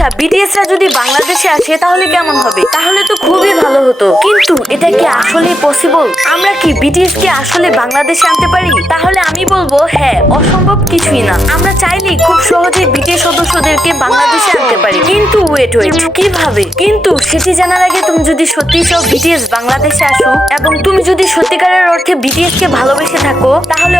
আচ্ছা বিটিএস রা যদি বাংলাদেশে আসে, তাহলে কেমন হবে? তাহলে তো খুবই ভালো হতো। কিন্তু এটা কি আসলে পসিবল আমরা কি বিটিএস কে আসলে বাংলাদেশে আনতে পারি? তাহলে আমি বলব হ্যাঁ অসম্ভব কিছুই না। আমরা চাইলেই খুব সহজে বিটিএস সদস্যদেরকে বাংলাদেশে আনতে পারি। কিন্তু ওয়েট ওয়েট কীভাবে? কিন্তু সেটি জানার আগে তুমি যদি সত্যি চাও বিটিএস বাংলাদেশে আসো, এবং তুমি যদি সত্যিকারের অর্থে বিটিএস কে ভালোবেসে থাকো, তাহলে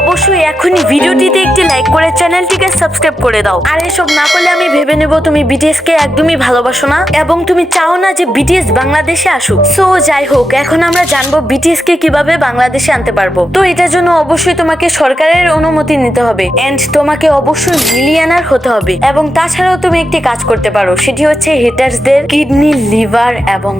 অবশ্যই এখনই ভিডিওটিতে একটি লাইক করে চ্যানেলটিকে সাবস্ক্রাইব করে দাও। আর এসব না করলে আমি ভেবে নেব তুমি বিটিএস কে একদমই ভালোবাসো না এবং তুমি চাও না যে বিটিএস বাংলাদেশে আসুক। সো যাই হোক এখন আমরা জানব বিটিএস কে কীভাবে বাংলাদেশে আনতে পারব। তো এটার জন্য অবশ্যই তোমাকে সরকারের অনুমতি নিতে হবে এন্ড তোমাকে অবশ্যই মিলিয়ানার হতে হবে। এবং তাছাড়াও তুমি একটি কাজ করতে পারো সেটি হচ্ছে হিটার্সদের কিডনি লিভার এবং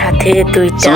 সাথে দুইটা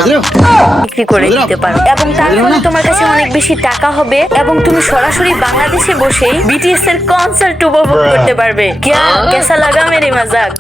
বিক্রি করে দিতে পারো। এবং তার ফলে তোমার কাছে অনেক বেশি টাকা হবে এবং তুমি সরাসরি বাংলাদেশে বসেই বিটিএস এর কনসার্ট উপভোগ वो करते पारबे क्या? हाँ। कैसा लगा मेरी मज़ाक?